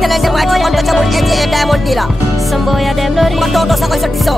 telende mati ondo cabul ete e diamond dila Some boy a them no ma real. toto sa koy sotti so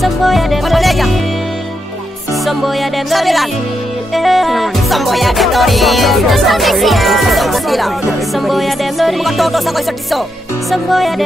Some boy a them no Wala leja. real. Some boy a them no Sabilan. real. Eh. sambo ya de dori sambo dila Some boy a them no ma real. toto sa koy sotti so Some boy a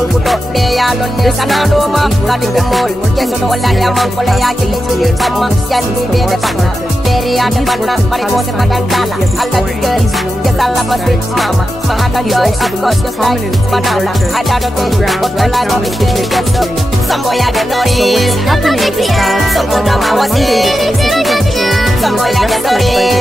ya Da sulkudo be yalon ne kana do ma Kadi kumol Keso no la ya man kole ya kiling ni pamma Yan ni bebe panna Beri ya de panna Mari mo se padan dala Allah di girl. Yes Allah ma sweet mama. Mahata joy of course just like banana I don't think What all I know is very just up Sambo ya de So nori what's happening is that Sulkudo ma on wasi Monday, the 22nd of June,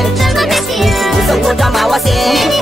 HTS Sulkudo ma wasi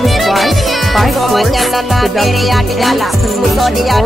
his wife by force without giving any explanation or a reason for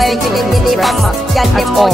his arrest at all.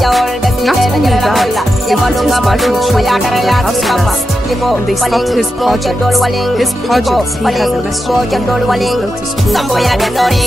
Not only that, they put his wife and children under house arrest and they stopped his project. His projects, he has a message for them and he's built a school Sambo ya de for nori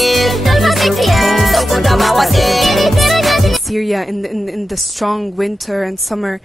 Sulkudo ma wasi in Syria in the, in, in the strong winter and summer.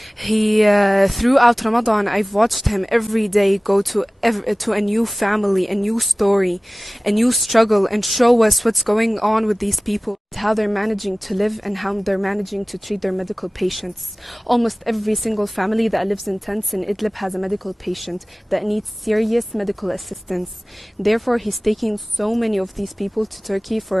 He uh, throughout Ramadan, I've watched him every day go to ev- to a new family, a new story, a new struggle, and show us what's going on with these people, how they're managing to live, and how they're managing to treat their medical patients. Almost every single family that lives in tents in Idlib has a medical patient that needs serious medical assistance. Therefore, he's taking so many of these people to Turkey for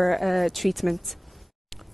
uh, treatment.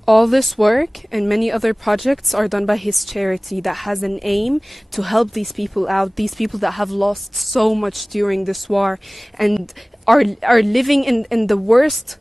All this work and many other projects are done by his charity that has an aim to help these people out, these people that have lost so much during this war and are are living in, in the worst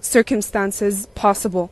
circumstances possible.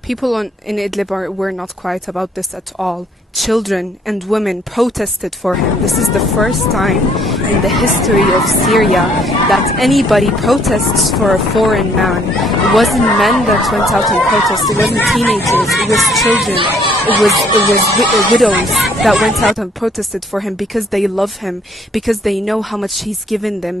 People on, in Idlib are, were not quiet about this at all. Children and women protested for him. This is the first time in the history of Syria that anybody protests for a foreign man. It wasn't men that went out and protested. It wasn't teenagers. It was children. It was it was wi- uh, widows that went out and protested for him because they love him, because they know how much he's given them,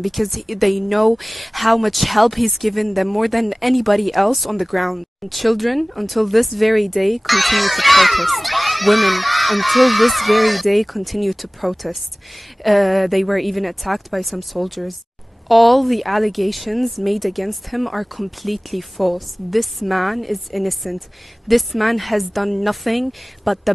because he, they know how much help he's given them more than anybody else on the ground. And children, until this very day, continue to protest. Women, until this very day, continue to protest. Uh, they were even attacked by some soldiers. All the allegations made against him are completely false. This man is innocent. This man has done nothing but the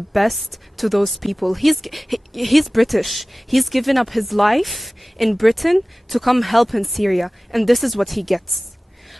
best to those people. He's he, he's British. He's given up his life in Britain to come help in Syria, and this is what he gets.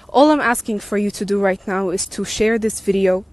All I'm asking for you to do right now is to share this video,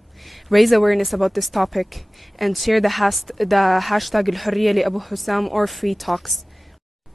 raise awareness about this topic and share the, has- the hashtag الحرية لأبو حسام or free Tox.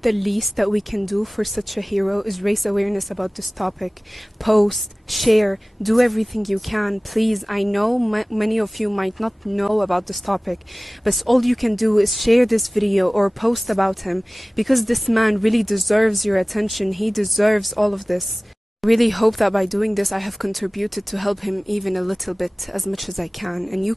The least that we can do for such a hero is raise awareness about this topic. Post, share, do everything you can. Please, I know many of you might not know about this topic, but all you can do is share this video or post about him because this man really deserves your attention. He deserves all of this. Really hope that by doing this, I have contributed to help him even a little bit, as much as I can, and you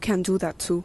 can do that too.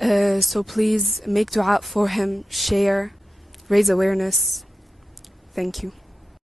Uh, so please make dua for him, share, raise awareness. Thank you.